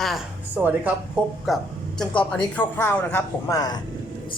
อะสวัสดีครับ พบกับจังกอบอันนี้คร่าวๆนะครับ ผมมา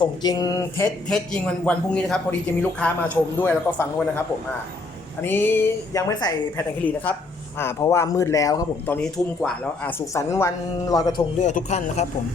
ส่งจริงเทสเทสจริงวันวันพรุ่งนี้นะครับพอดีจะมีลูกค้ามาชมด้วยแล้วก็ฟังด้วยนะครับ ผมอะอันนี้ยังไม่ใส่แผ่นอะคริลิกนะครับอ่าเพราะว่ามืดแล้วครับผมตอนนี้ทุ่มกว่าแล้วอ่าสุขสันต์วันลอยกระทงด้วยทุกท่านนะครับ ผม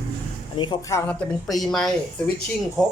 อันนี้คร่าวๆนะครับจะเป็นปรีไม้สวิตชิ่งครบ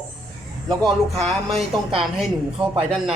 แล้วก็ลูกค้าไม่ต้องการให้หนูเข้าไปด้านใน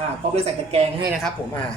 อ่าก็เลยใส่ตะแกรงให้นะครับ ผมอ่า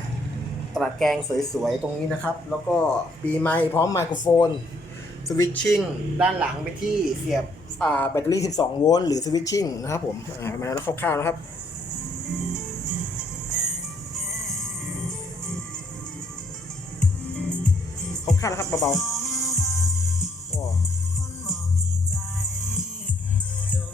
ตลัดแกงสวยๆ ตรงนี้นะครับ แล้วก็ปีไม้พร้อมไมโครโฟนสวิตชิ่งด้านหลังไปที่เสียบแบตเตอรี่ 12 โวลต์หรือสวิตชิ่งนะครับผมมาแล้วคร่าวๆนะครับ คร่าวๆนะครับเบาๆ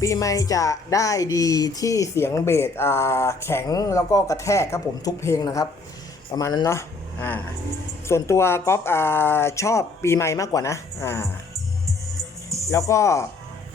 ปีใหม่จะได้ดีที่เสียงเบสอ่าแข็งแล้วก็กระแทกครับผมทุกเพลงนะครับ ประมาณนั้นเนาะอ่าส่วนตัวก๊อฟอ่าชอบปีใหม่มากกว่านะอ่าแล้วก็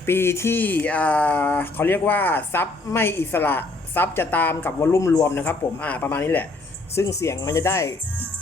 ปีที่อ่าเขาเรียกว่าซับไม่อิสระซับจะตามกับวอลลุ่มรวมนะครับผมอ่าประมาณนี้แหละ ซึ่งเสียงมันจะได้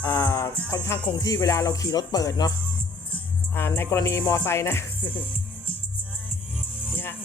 อ่าค่อนข้างคงที่เวลาเราขี่รถเปิดเนาะอ่าในกรณีมอไซค์นะนี่ฮะ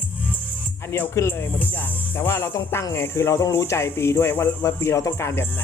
อันเดียวขึ้นเลยหมดทุกอย่าง แต่ว่าเราต้องตั้งไงคือเราต้องรู้ใจปีด้วยว่าว่าปีเราต้องการแบบไหน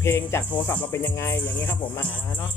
เพลงจากโทรศัพท์เราเป็นยังไงอย่างนี้ครับผมมาแล้วเนาะ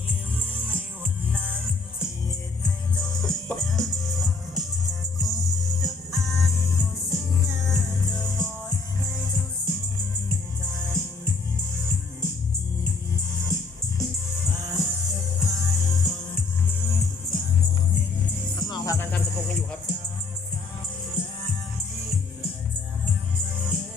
ข้างนอกพากันทำกระทงกันอยู่ครับ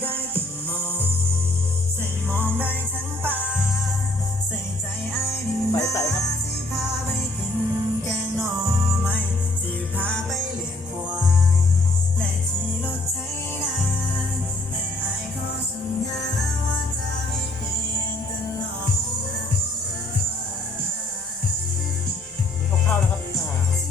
ได้แต่มองใส่มองได้ทั้งตาใส่ใจอ้ายนี่ใส่ๆครับ